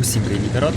Усім привіт, народ!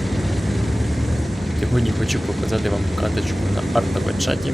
Сьогодні хочу показати вам каточку на артобачаті.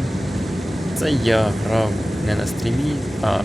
Це я грав не на стрімі, а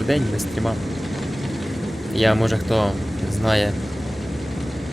в день без стріма. Я, може хто знає,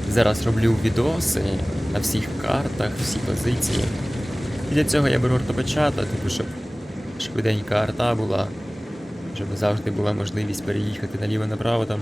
зараз роблю відоси на всіх картах, всі позиції. І для цього я беру артобачата, типу, щоб швиденька арта була, щоб завжди була можливість переїхати наліво-направо там,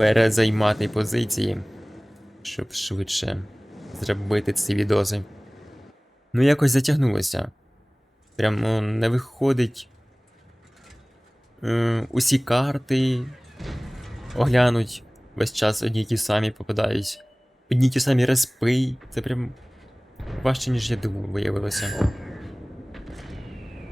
перезаймати позиції щоб швидше зробити ці відоси. Ну, якось затягнулося. Прямо не виходить е, усі карти оглянуть. Весь час одні ті самі попадають. Одні ті самі респи. Це прям важче, ніж я думав, виявилося.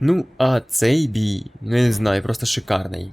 Ну, а цей бій, ну я не знаю, просто шикарний.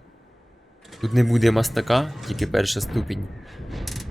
Тут не буде мастака, тільки перша ступінь.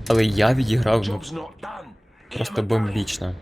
Але я відіграв ну, просто бомбічно.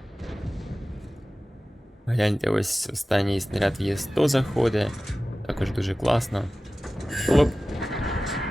Гляньте, ось останній снаряд є 100 заходить. Також дуже класно. Хлоп.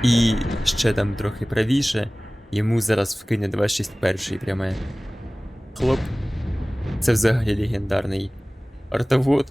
І ще там трохи правіше. Йому зараз вкине 261 пряме. Хлоп. Це взагалі легендарний артовод.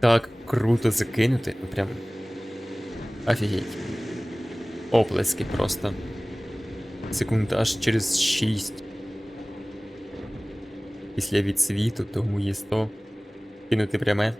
Так круто закинути. Ну прям. Офігеть. Оплески просто. Секунд аж через 6. Після відсвіту, тому є 100. Кинути пряме.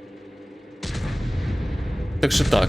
Так що так.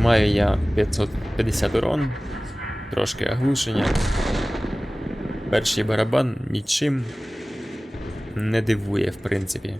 Маю я 550 урон, трошки оглушення. Перший барабан нічим не дивує, в принципі.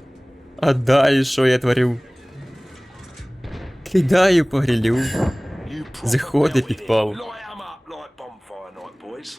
А далі що я творю? Кидаю по грилю. Заходи підпал.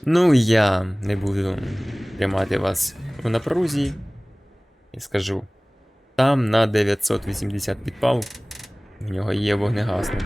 Ну, я не буду тримати вас у напрузі. І скажу. Там на 980 підпал. У нього є вогнегасник.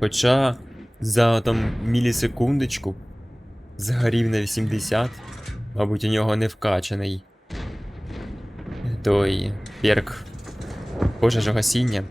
Хоча за там мілісекундочку згорів на 80. Мабуть, у нього не вкачаний. Той перк пожежогасіння.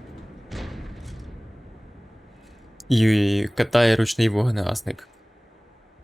І катає ручний вогнегасник.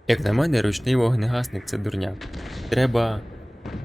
Як на мене, ручний вогнегасник це дурня. Треба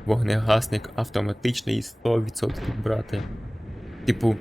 вогнегасник автоматичний 100% брати. Типу,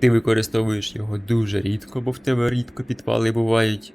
ти використовуєш його дуже рідко, бо в тебе рідко підпали бувають.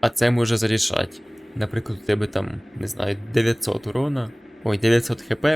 А це може зарішати. Наприклад, у тебе там, не знаю, 900 урона. Ой, 900 хп.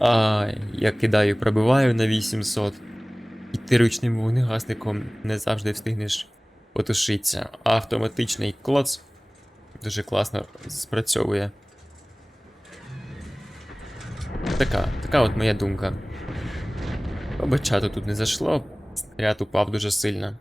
А я кидаю, пробиваю на 800. І ти ручним вогнегасником не завжди встигнеш потушиться. А автоматичний клоц дуже класно спрацьовує. Така, така от моя думка. Побачато тут не зайшло, снаряд упав дуже сильно.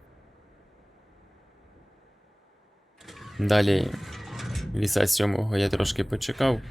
Далі віса сьомого я трошки почекав.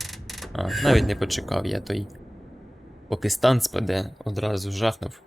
А, навіть не почекав я той. Поки стан спаде, одразу жахнув.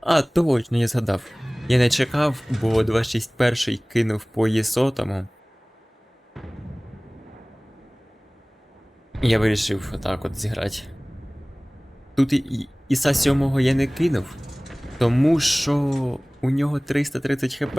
А, точно, я згадав. Я не чекав, бо 261 кинув по ЄСОтому. Я вирішив отак от зіграти. Тут і Іса 7 я не кинув, тому що у нього 330 хп,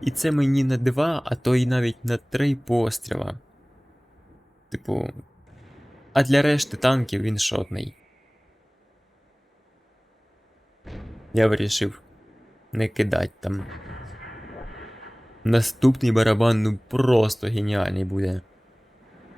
і це мені на 2, а то й навіть на 3 постріла. Типу. А для решти танків він шотний. Я вирішив не кидать там. Наступний барабан ну просто геніальний буде.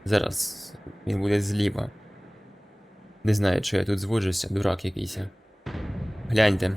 Зараз він буде зліва. Не знаю, чи я тут зводжуся, дурак якийсь. Гляньте.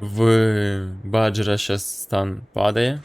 В баджера щас стан падає.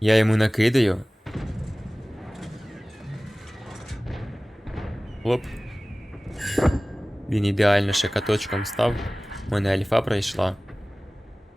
Я йому накидаю. Хлоп. Він ідеально ще каточком став. Мене альфа пройшла.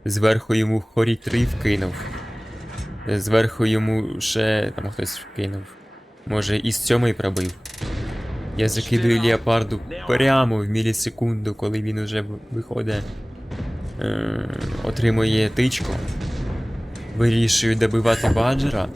Зверху йому хорі 3 вкинув. Зверху йому ще там хтось вкинув. Може і з сьомий пробив. Я закидую леопарду прямо в мілісекунду, коли він уже виходить. Е, отримує тичку. Вирішую добивати баджера.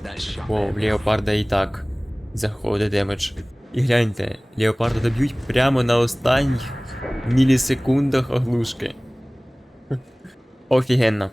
О, в леопарда і так заходить демедж. І гляньте, леопарда доб'ють прямо на останніх мілісекундах оглушки. Офігенно.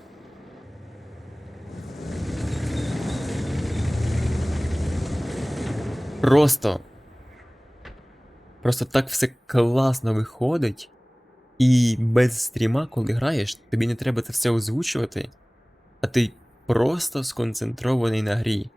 Просто. Просто так все класно виходить. І без стріма, коли граєш, тобі не треба це все озвучувати, а ти просто сконцентрований на грі.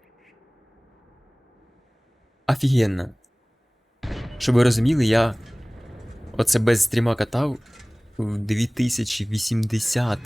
Офігенно. Щоб ви розуміли, я оце без стріма катав в 2080.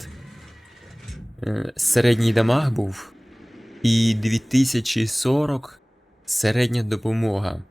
Е, Середній дамаг був. І 2040 середня допомога.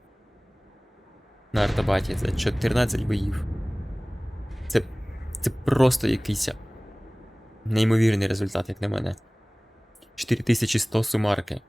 На артобаті за 14 боїв. Це, це просто якийсь неймовірний результат, як на мене. 4100 сумарки.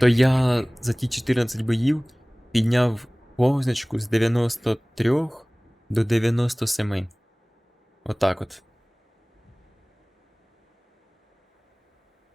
То я за ті 14 боїв підняв позначку з 93 до 97. Отак от.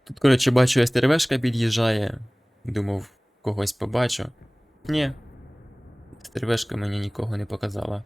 Тут, коротше, бачу, СТРВшка під'їжджає. Думав, когось побачу. Ні. СТРВшка мені нікого не показала.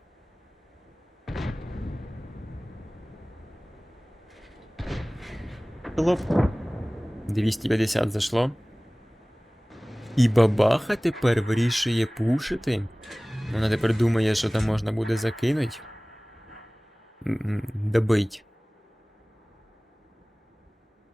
Хлоп. 250 зашло. І бабаха тепер вирішує пушити. Вона тепер думає, що там можна буде закинуть. Добить.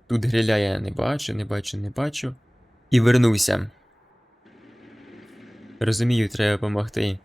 Тут гриля я не бачу, не бачу, не бачу. І вернувся. Розумію, треба допомогти.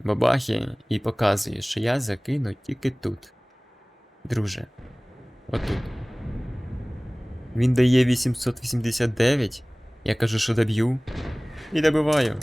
Бабахі і показує, що я закину тільки тут. Друже. Отут. Він дає 889. Я кажу, що доб'ю. І добиваю.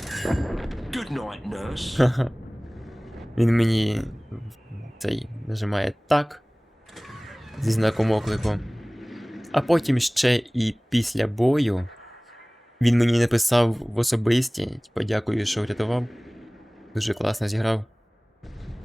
Ха-ха. Він мені цей нажимає так зі знаком оклику. А потім ще і після бою він мені написав в особисті, типу, дякую, що врятував. Дуже класно зіграв.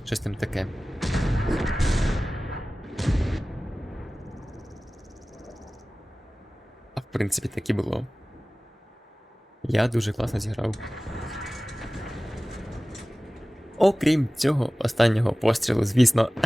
Щось там таке. А в принципі так і було. Я дуже класно зіграв. Окрім цього останнього пострілу, звісно.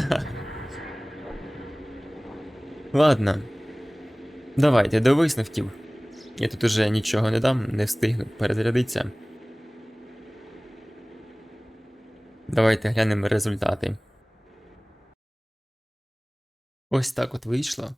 Ладно. Давайте до висновків. Я тут уже нічого не дам, не встигну перезарядитися. Давайте глянемо результати. Ось так от вийшло.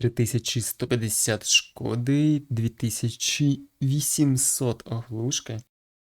3150 шкоди, 2800 оглушки,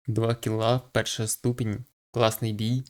2 кіла, перша ступінь, класний бій.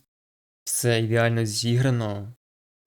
Все ідеально зіграно,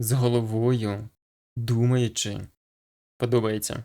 з головою, думаючи. Подобається.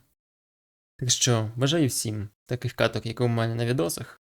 Так що бажаю всім таких каток, як у мене на відосах,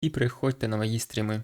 і приходьте на мої стріми.